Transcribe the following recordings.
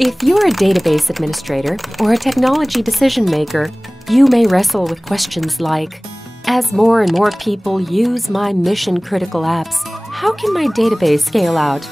If you're a database administrator or a technology decision maker, you may wrestle with questions like As more and more people use my mission critical apps, how can my database scale out?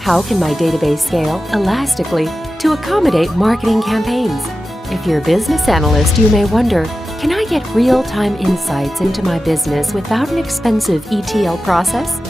How can my database scale elastically to accommodate marketing campaigns? If you're a business analyst, you may wonder Can I get real time insights into my business without an expensive ETL process?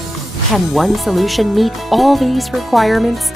Can one solution meet all these requirements?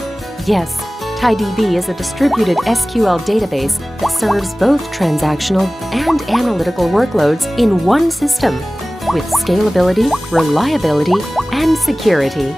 Yes. TiDB is a distributed SQL database that serves both transactional and analytical workloads in one system with scalability, reliability, and security.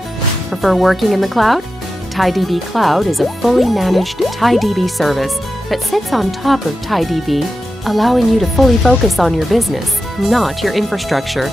Prefer working in the cloud? TiDB Cloud is a fully managed TiDB service that sits on top of TiDB, allowing you to fully focus on your business, not your infrastructure.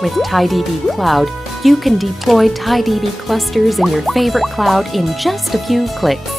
With TiDB Cloud, you can deploy TiDB clusters in your favorite cloud in just a few clicks.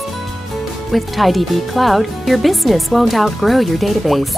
With TiDB Cloud, your business won't outgrow your database.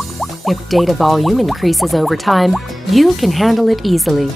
If data volume increases over time, you can handle it easily.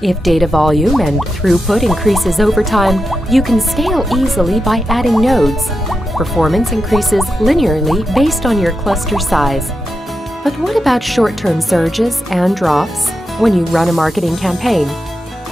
If data volume and throughput increases over time, you can scale easily by adding nodes. Performance increases linearly based on your cluster size. But what about short-term surges and drops when you run a marketing campaign?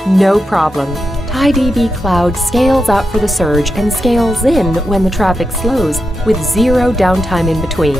No problem. TiDB Cloud scales out for the surge and scales in when the traffic slows, with zero downtime in between.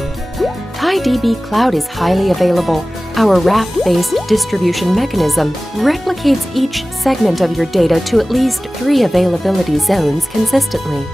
TiDB Cloud is highly available. Our raft-based distribution mechanism replicates each segment of your data to at least three availability zones consistently.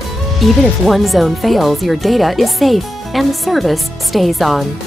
Even if one zone fails, your data is safe and the service stays on.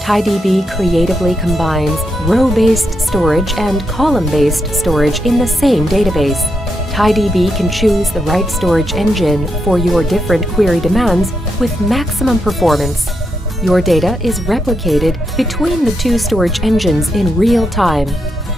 TiDB creatively combines row-based storage and column-based storage in the same database. TiDB can choose the right storage engine for your different query demands with maximum performance. Your data is replicated between the two storage engines in real time,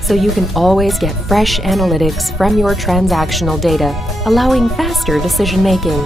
so you can always get fresh analytics from your transactional data, allowing faster decision making.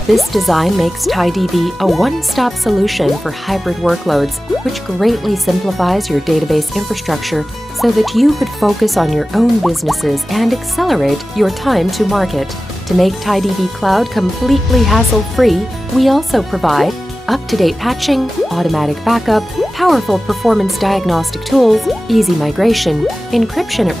This design makes TiDB a one-stop solution for hybrid workloads, which greatly simplifies your database infrastructure so that you could focus on your own businesses and accelerate your time to market. To make TiDB Cloud completely hassle-free, we also provide up-to-date patching, automatic backup, powerful performance diagnostic tools, easy migration, encryption at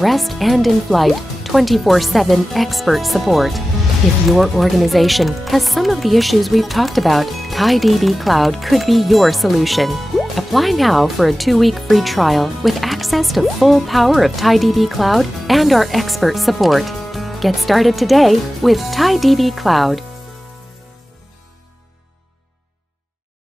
rest and in flight, 24-7 expert support. If your organization has some of the issues we've talked about, TiDB Cloud could be your solution. Apply now for a two-week free trial with access to full power of TiDB Cloud and our expert support. Get started today with TiDB Cloud.